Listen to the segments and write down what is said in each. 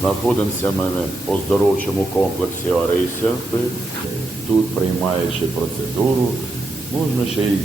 Знаходимося ми в оздоровчому комплексі Арися. Тут, приймаючи процедуру, можна ще й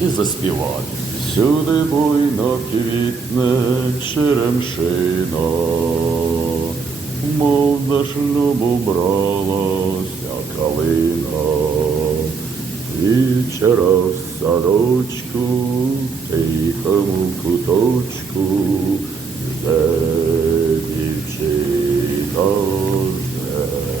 і заспівати. Всюди буйно квітне черемшина, мов до шлюбу бралася калина. І в садочку,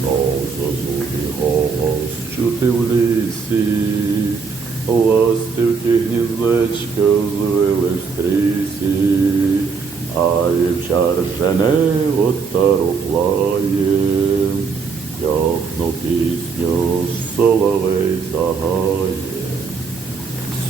Знов зозулі голос чути в лісі, ластивки гніздечка звили в стрісі, а вівчар жене отару плає, тьохну пісню соловей загає.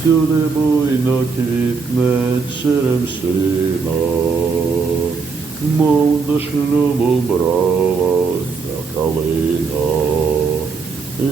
Всюди буйно квітне черемшина, до шлюбу бралася калина. І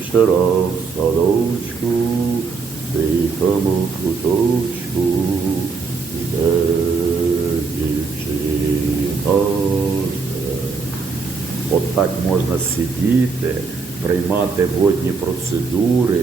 вчора в садочку, тихому куточку, де дівчина. От так можна сидіти, приймати водні процедури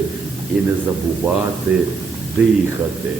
і не забувати дихати.